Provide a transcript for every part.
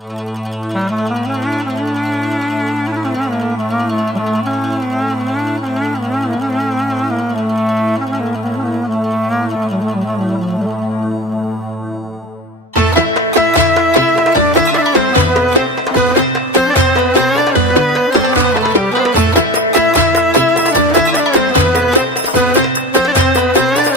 Renklensin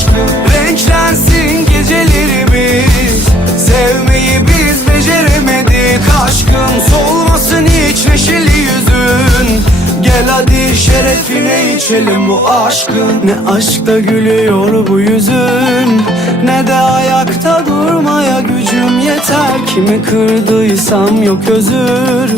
aşkı Renklensin gecelerimiz. Sevmeyi biz beceremedik. Aşkın solmasın hiç neşeli yüzün. Gel hadi şerefine içelim bu aşkın. Ne aşkta gülüyor bu yüzün. Ne de ayakta durmaya gücüm yeter. Kimi kırdıysam yok özür.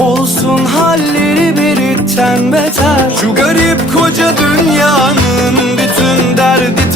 Olsun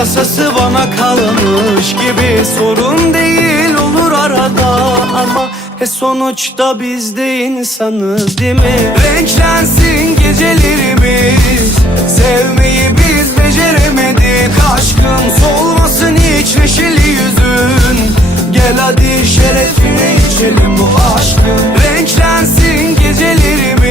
tasası bana kalmış gibi Sorun değil olur arada ama e sonuçta biz de insanız değil mi? Renklensin gecelerimiz Sevmeyi biz beceremedik. Aşkın solmasın hiç neşeli yüzün. Gel hadi şerefine içelim bu aşkın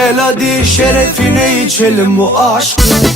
Gel hadi şerefine içelim bu aşkın